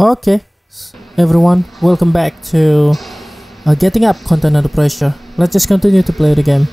Okay, everyone, welcome back to uh, Getting Up Content Under Pressure. Let's just continue to play the game.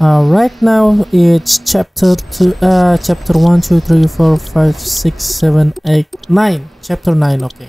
Uh, right now it's chapter two, uh, chapter one, two, three, four, five, six, seven, eight, nine. Chapter nine. Okay.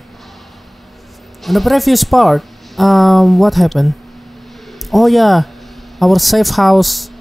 In the previous part, um, what happened? Oh yeah, our safe house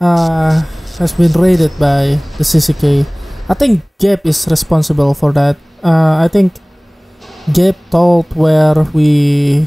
uh, has been raided by the CCK. I think Gabe is responsible for that. Uh, I think Gabe told where we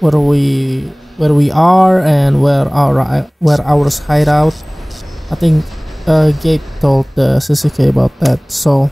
where we where we are and where our where ours hideout. I think uh, Gabe told the CCK about that. So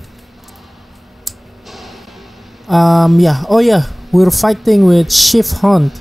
um yeah oh yeah we're fighting with Chief Hunt.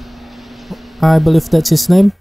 I believe that's his name.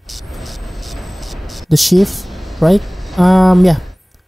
The chief, right? Um yeah.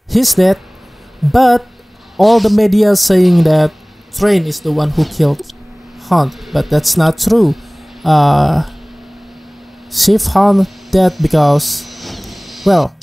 He's dead. But all the media saying that Trane is the one who killed Hunt, but that's not true. Uh, Chief Hunt dead because, well,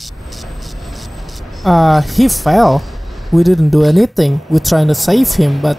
uh, he fell. We didn't do anything. We're trying to save him, but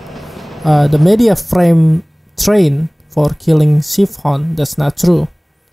uh, the media frame Trane for killing Hunt. That's not true.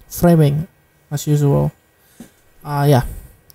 Framing, as usual. Uh, yeah.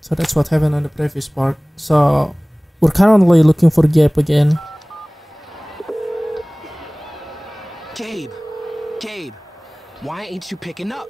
So that's what happened on the previous part. So we're currently looking for Gabe again. Gabe, Gabe, why ain't you picking up?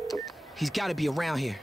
He's got to be around here.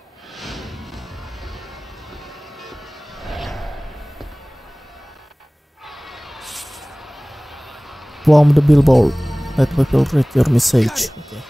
Bomb the billboard. Let people read your message. Okay.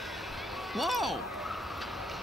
Whoa!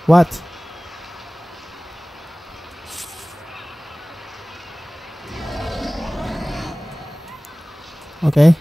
What? Okay.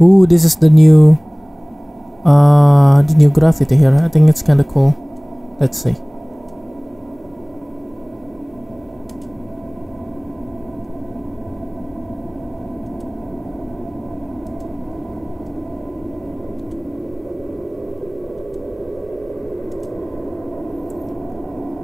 Ooh, this is the new uh the new graffiti here. I think it's kind of cool. Let's see.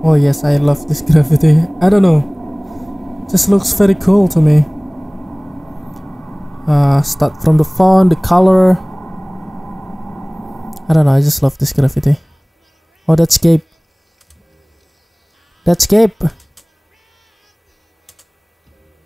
Oh yes, I love this graffiti. I don't know. Just looks very cool to me. Uh, start from the font, the color. I don't know, I just love this graffiti. Oh, that's Gabe. That's Cape! Gabe. Oh.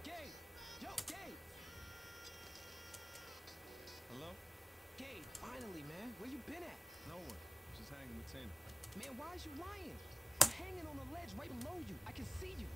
Gabe! Yo, Gabe! Hello? Gabe, man. Where you been at? Nowhere. Just hanging with Tina. Man, why is you lying? I'm hanging on the ledge right below you. I can see you.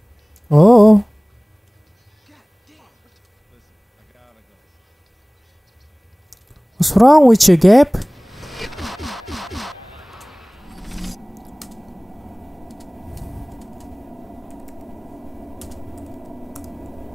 Oh, God damn. Listen, I gotta go. what's wrong with you, Gabe?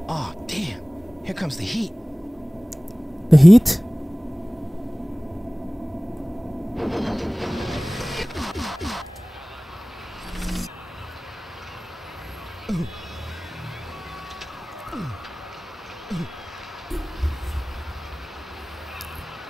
Oh, damn. Here comes the heat. The heat?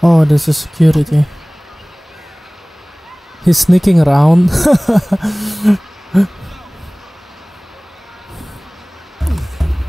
Oh, this is security. He's sneaking around.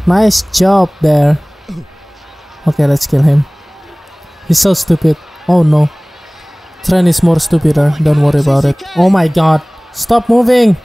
nice job there. Okay, let's kill him. He's so stupid. Oh no. Trane is more stupider. Don't worry about it. Oh my god. Stop moving.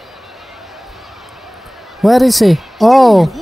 Where is he? Oh.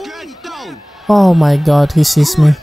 Oh my god, he sees me.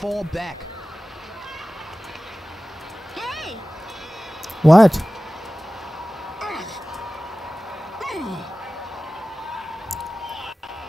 Fall back. What?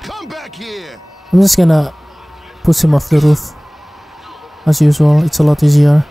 Come back here! I'm just gonna push him off the roof. As usual, it's a lot easier.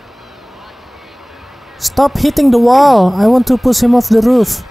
Stop hitting the wall! I want to push him off the roof.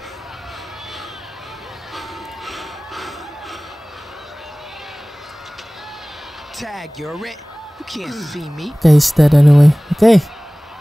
Tag, you're it. You can't see me. Okay, he's dead anyway. Okay,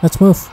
let's move.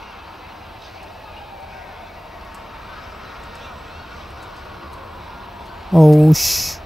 Oh sh.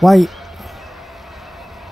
Why?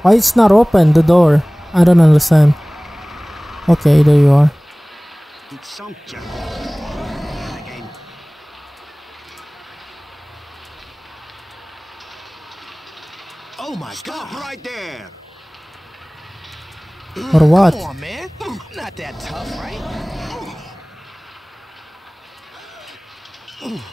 Why it's not open the door? I don't understand. Okay, there you are. Oh my Stop god. right there. Or what? Come on, man. Not that tough, right?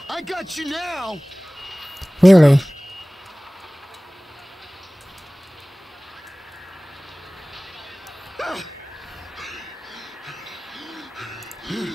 I got you now. Really?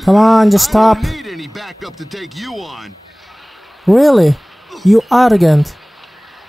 Come on, just stop. I need any backup to take you on. Really? You arrogant.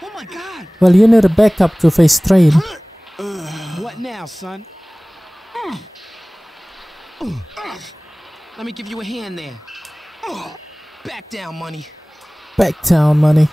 Oh my god. Well, you need a backup to face trade. What now, son? Let me give you a hand there. Back down, money. Back down, money.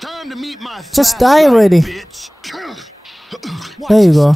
Time to meet my Just die already. bitch. There you go.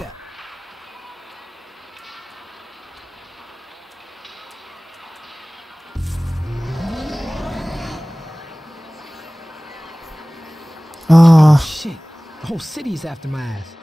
Whole city's after my ass.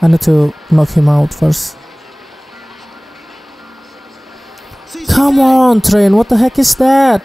I need to knock him out first. Come on, Trane. What the heck is that?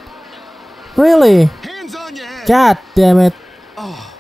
Really? Hands on your head. God damn it. Wake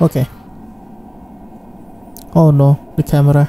Okay. Oh no, the camera.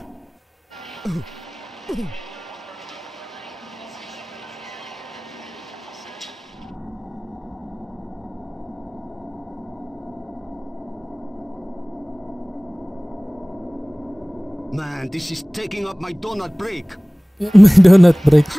Man, this is taking up my donut break. My donut break.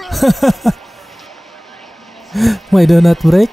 My donut break.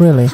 Really?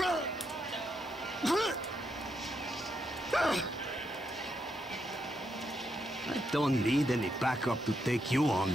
I don't need any backup to take you on.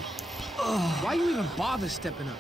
Why you even bother stepping up?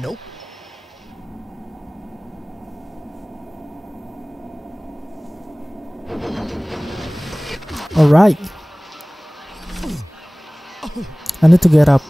Nope. Alright. I need to get up.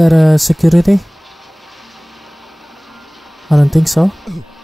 There a uh, security? I don't think so.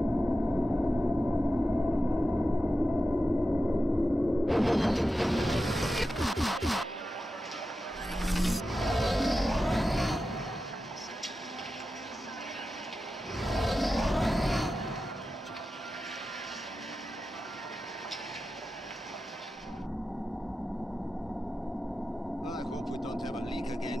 hope we don't have a leak again.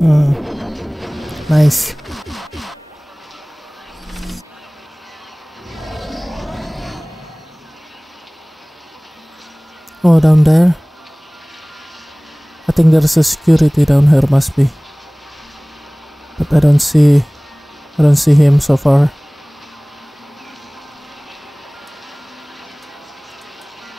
Hmm. Nice. Oh, down there. I think there's a security down here, must be. I don't see I don't see him so far.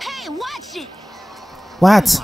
Hey, watch it. What?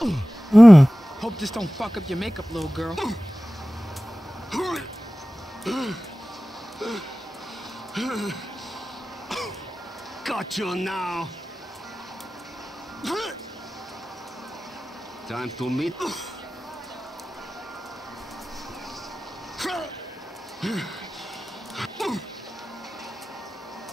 Oh Hmm. Hope this don't fuck up your makeup, little girl. Got you now. Time to meet.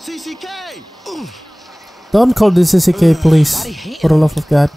CCK! Don't call this CCK, please. Why they hating For the love of God.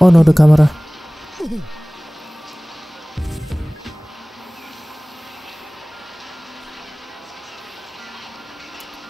Oh no, the camera.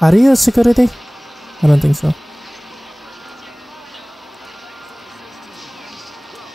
Are you a security? I don't think so.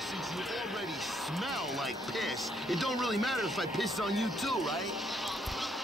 Since you already smell like piss, really I piss you too, right?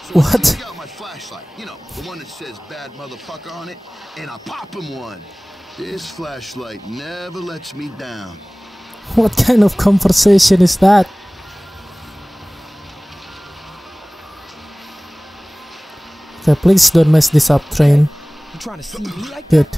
So What? take out my flashlight, you know, the one that says bad motherfucker on it, and I pop him one. This flashlight never lets me down. What kind of conversation is that? Okay, please don't mess this up, Trane. You trying to see me like? Good.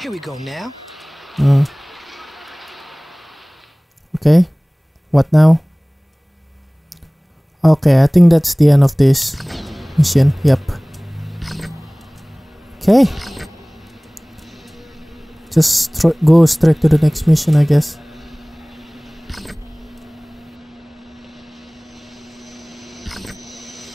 Here we go now. Mm. Okay. What now? Okay, I think that's the end of this mission. Yep. Okay. Just go straight to the next mission, I guess.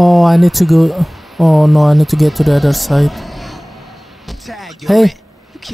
Oh, I need to go. Oh no, I need to get to the other side. Hey.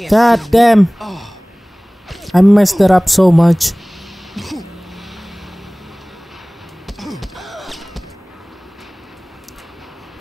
God damn! I messed it up so much.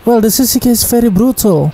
Well, the CCK is very brutal.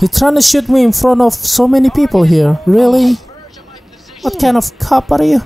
He's trying to shoot me in front of so many people here. Really? What kind of cop are you?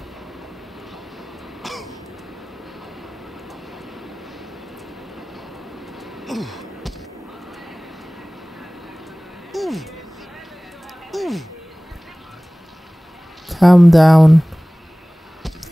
Calm down.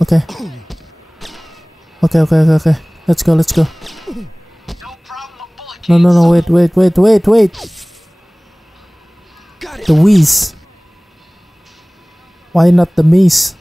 Okay. Okay, okay, okay, okay. Let's go, let's go. No, no, no, wait, wait, wait, wait, wait. The wheeze. Why not the meese?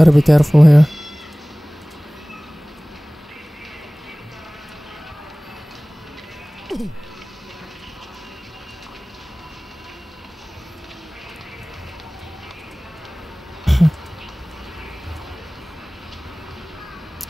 Gotta be careful here.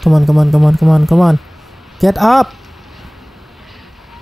Come on, come on, come on, come on, come on. Get up!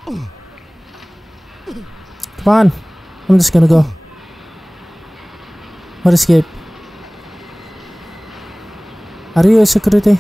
Come on. I'm just gonna go. What escape? Are you a security?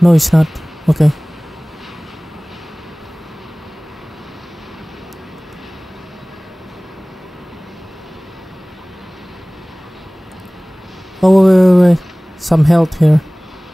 No, it's not. Okay. Oh, wait, wait, wait. Some health here.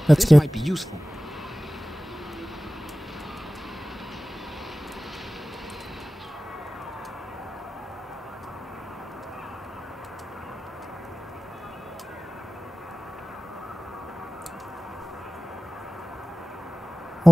Let's this get. might be useful.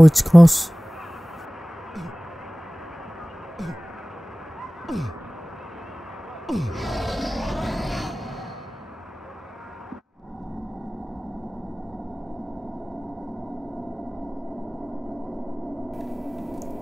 Oh, it's close.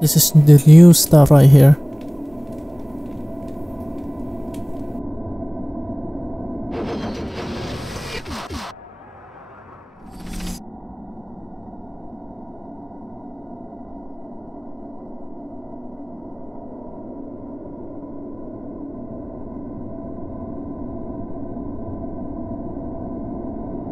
This is the new stuff right here.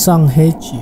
Sang Heji.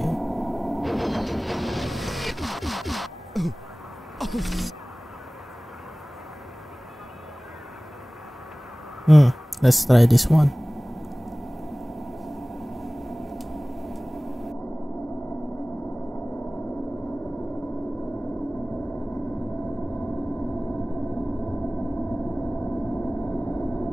Hmm, let's try this one.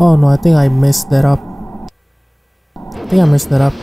Oh no, I think I messed that up. I think I messed that up.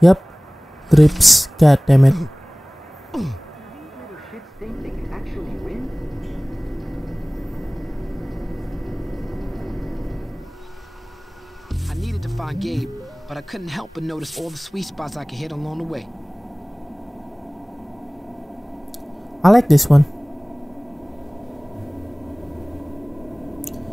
Yep. Grips. God damn it. Little shits think they can actually win? I needed to find Gabe, but I couldn't help but notice all the sweet spots I could hit along the way. I like this one.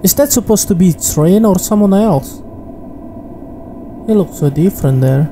Is that supposed to be Trane or someone else? He looks so different there.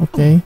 Okay.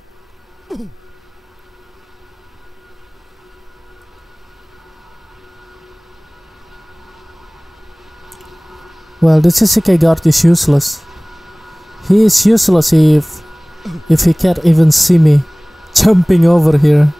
Well, this Sasuke guard is useless. He is useless if if he can't even see me jumping over here.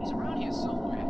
He's around here somewhere.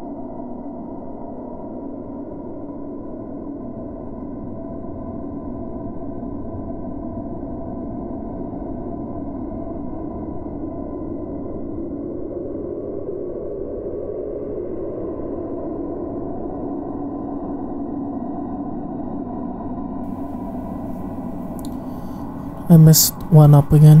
I messed one up again.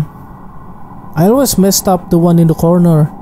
I always messed up the one in the corner.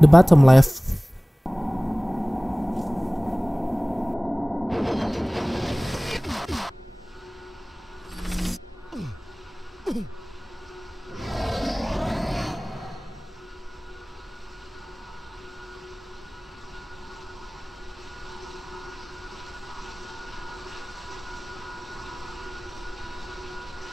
The bottom left.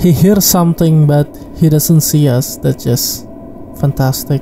he hears something but he doesn't see us. That's just fantastic.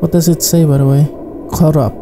What does it say by the way? Corrupt.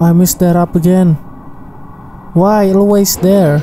I missed that up again. Why always there?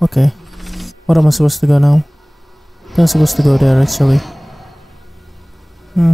Okay. What am I supposed to go now? I'm supposed to go there actually. Hmm.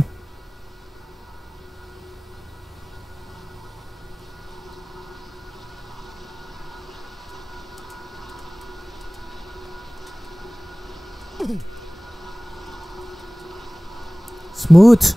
Smooth.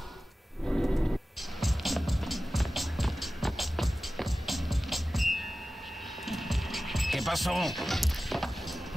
¿Qué pasó?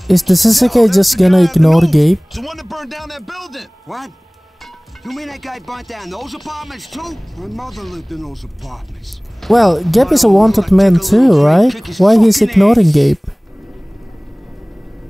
Is the Sasuke just gonna ignore Gabe? The one that burned down that building. What? You mean that guy burnt down those apartments too? My mother lived in those apartments. Well, Gabe is a wanted man too, right? Why he's ignoring Gabe?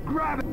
Grab it!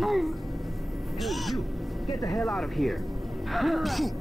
Hey, you! Get the hell out of here!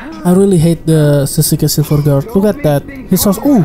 I really hate the Sasuke Silver Guard. Look at that. He's so. Ooh!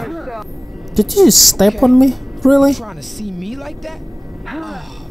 Did you just step on me? Really? Trying to see me like that?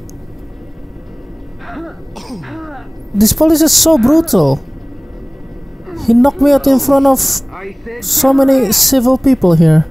This police is so brutal. He knocked me out in front of so many civil people here.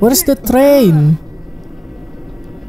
Where's the train?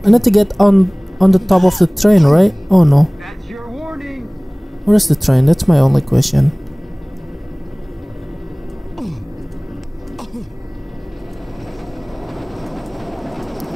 I need to get on on the top of the train, right? Oh no. that's your warning! Where's the train? That's my only question.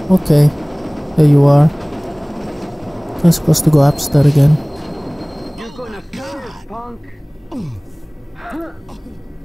Okay, there you are. I'm supposed to go upstairs again. You're gonna this, punk!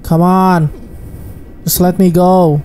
Come on, just let me go.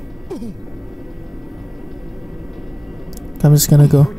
I'm just gonna go.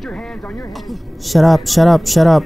Shut up, shut up, shut up.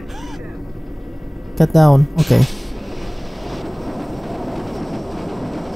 Get down. Okay.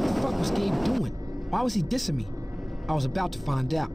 What the fuck was Gabe doing? Why was he dissing me? I was about to find out.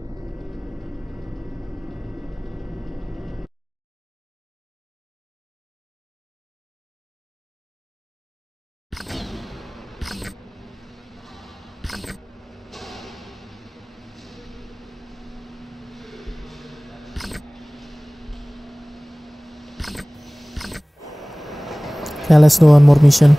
Let's do one more mission.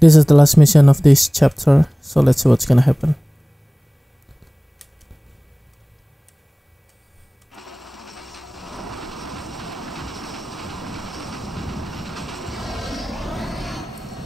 This is the last mission of this chapter, so let's see what's gonna happen.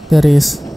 There he is.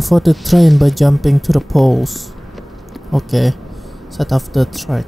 Avoid the train by jumping to the poles. Okay, set off the track.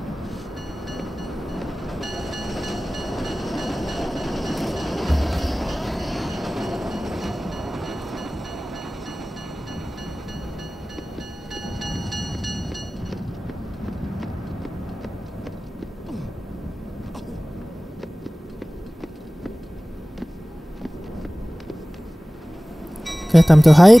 Time to hide.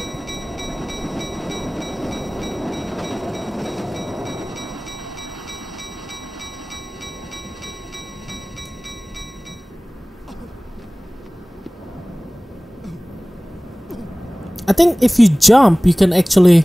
I think if you jump, you can actually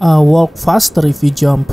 uh, walk faster if you jump.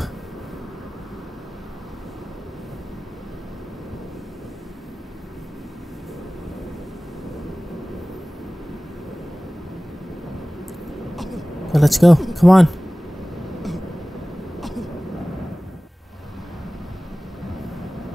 Okay, let's go. Come on.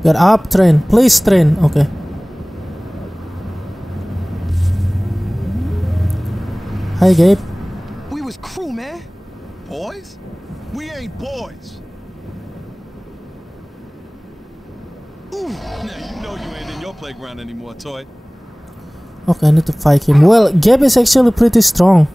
Get up, Trane. Please, Trane. Okay. Hi, Gabe. We was crew, man. Boys? We ain't boys. Ooh. Now you know you ain't in your playground anymore, toy. Okay, I need to fight him. Well, Gabe is actually pretty strong.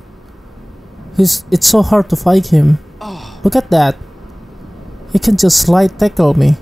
He's, it's so hard to fight him. Look at that. He can just slide tackle me.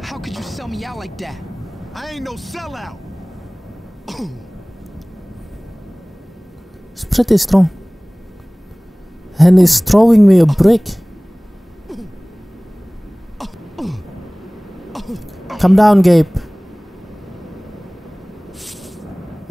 How could you sell me out like that? I ain't no sellout. It's pretty strong. And he's throwing me a brick. Come down, Gabe.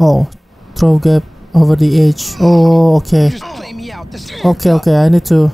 Oh, throw Gabe over the edge. Oh, okay. Just play me out. This Okay, okay, I need to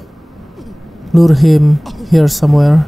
lure him here somewhere.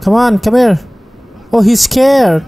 Come on, come here. Oh, he's scared.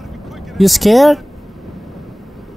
You scared?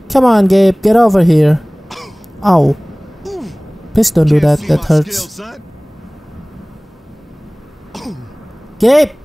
Come on, Gabe, get over here. Ow. Please don't do that, that hurts. Gabe!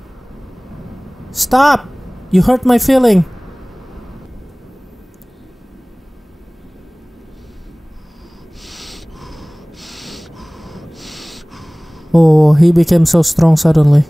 Stop! You hurt my feeling. Oh, he became so strong suddenly.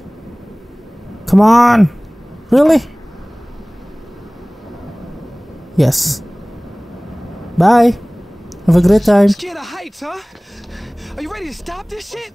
Come on! Really? Yes. Bye. Have a great time. Scared of heights, huh? Are you ready to stop this shit?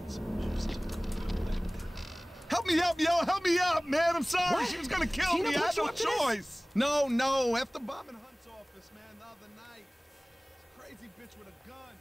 Help me out, yo. Help me out, man. I'm sorry. What? She was gonna kill Tina me. I had no up this? choice. No, no. After bombing Hunt's office, man, the other night, this crazy bitch with a gun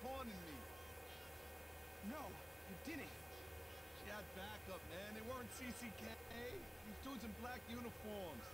cornered me. No, you didn't. She had backup, man. They weren't CCK. These dudes in black uniforms.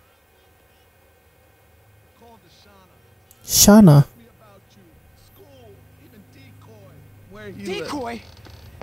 Called to Shauna. Shana. Me about you. School, even decoy. Where he lives. Decoy?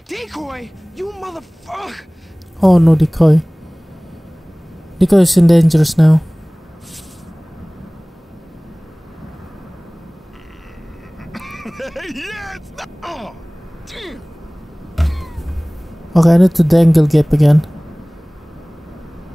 Decoy? You motherfucker! Oh no, decoy. Decoy is in dangerous now. yeah, it's not. Oh. Okay, I need to dangle Gabe again.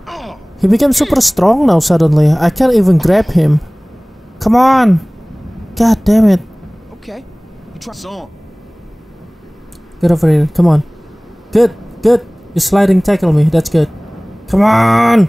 Oh. He became super strong now suddenly. I can't even grab him. Come on! God damn it. Okay. You try. Song. Get over here. Come on. Good, good. You sliding tackle me. That's good. Come on!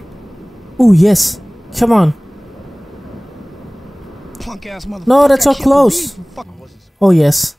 Oh, yes. Come on. Punk ass motherfucker. No, that's so close. believe you fuck- Oh, yes.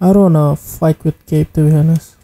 I don't wanna fight with Gabe to be honest.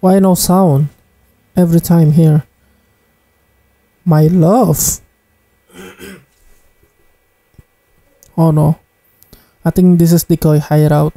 Why no sound? Every time here. My love. oh no. I think this is decoy hideout.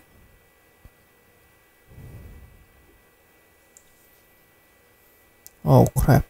Oh crap.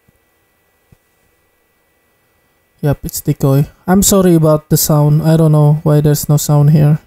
Yep, it's decoy. I'm sorry about the sound. I don't know why there's no sound here.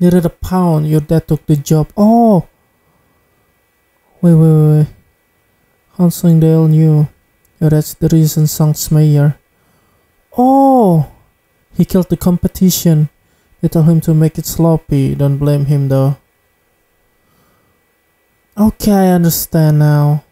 Needed a pound. Your dad took the job. Oh! Wait, wait, wait. Hansingdale knew. That's the reason Sung's mayor. Oh! He killed the competition. They told him to make it sloppy. Don't blame him though. Okay, I understand now.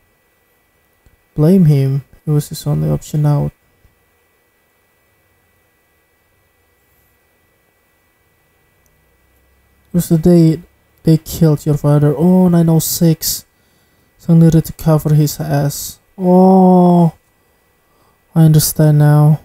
Blame him. It was his only option out. Was the day they killed your father. Oh, 906. Sung needed to cover his ass. Oh, I understand now.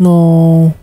No.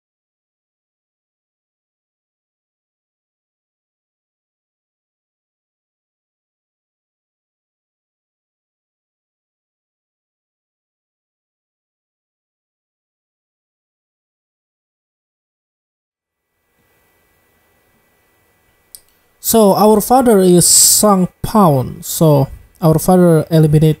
So our father is Sang Pound. So our father eliminate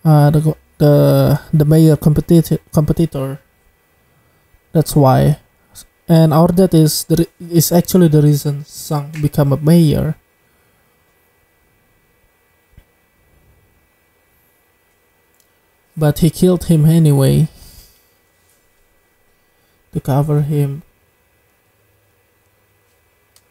uh, the the the mayor competitor competitor. That's why, and our dad is the is actually the reason Sung become a mayor. But he killed him anyway to cover him.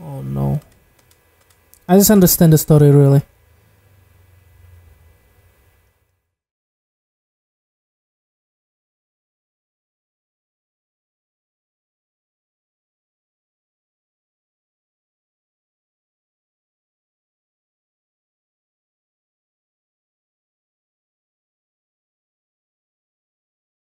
Oh no. I just understand the story really.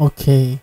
Okay.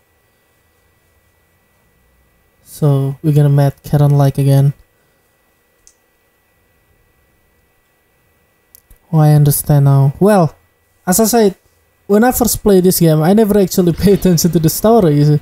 So we're gonna meet Karen like again. Oh, I understand now. Well, as I said, when I first played this game, I never actually paid attention to the story.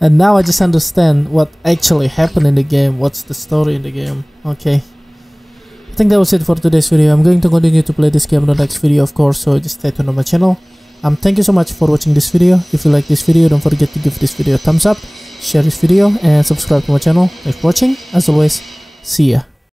And now I just understand what actually happened in the game. What's the story in the game? Okay. I think that was it for today's video. I'm going to continue to play this game in the next video, of course, so just stay tuned on my channel. Um, thank you so much for watching this video. If you like this video, don't forget to give this video a thumbs up, share this video, and subscribe to my channel. Thanks for watching. As always, see ya.